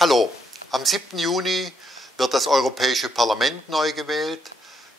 Hallo, am 7. Juni wird das Europäische Parlament neu gewählt.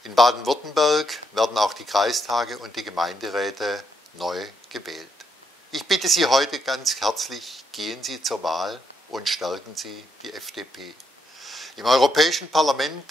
In Baden-Württemberg werden auch die Kreistage und die Gemeinderäte neu gewählt. Ich bitte Sie heute ganz herzlich, gehen Sie zur Wahl und stärken Sie die FDP. Im Europäischen Parlament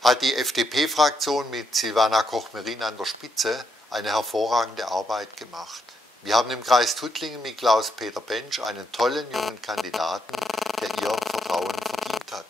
hat die FDP-Fraktion mit Silvana Koch-Merin an der Spitze eine hervorragende Arbeit gemacht. Wir haben im Kreis Tuttlingen mit Klaus-Peter Bensch einen tollen jungen Kandidaten, der ihr Vertrauen verdient hat.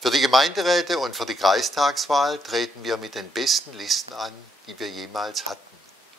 Für die Gemeinderäte und für die Kreistagswahl treten wir mit den besten Listen an, die wir jemals hatten.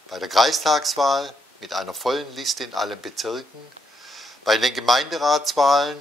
Bei der Kreistagswahl mit einer vollen Liste in allen Bezirken, bei den Gemeinderatswahlen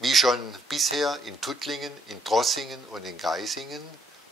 wie schon bisher in Tuttlingen, in Drossingen und in Geisingen,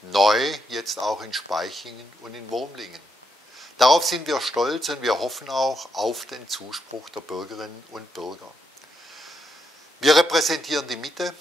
neu jetzt auch in Speichingen und in Wurmlingen. Darauf sind wir stolz und wir hoffen auch auf den Zuspruch der Bürgerinnen und Bürger. Wir repräsentieren die Mitte.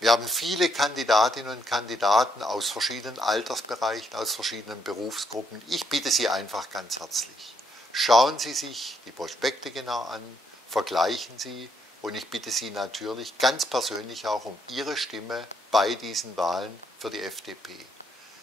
Wir haben viele Kandidatinnen und Kandidaten aus verschiedenen Altersbereichen, aus verschiedenen Berufsgruppen. Ich bitte Sie einfach ganz herzlich. Schauen Sie sich die Prospekte genau an, vergleichen Sie und ich bitte Sie natürlich ganz persönlich auch um Ihre Stimme bei diesen Wahlen für die FDP.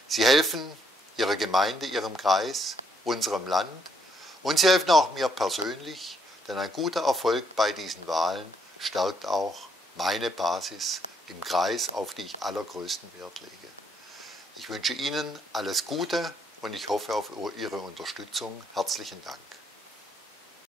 Sie helfen Ihrer Gemeinde, Ihrem Kreis, unserem Land und Sie helfen auch mir persönlich, denn ein guter Erfolg bei diesen Wahlen stärkt auch meine Basis im Kreis, auf die ich allergrößten Wert lege. Ich wünsche Ihnen alles Gute und ich hoffe auf Ihre Unterstützung. Herzlichen Dank.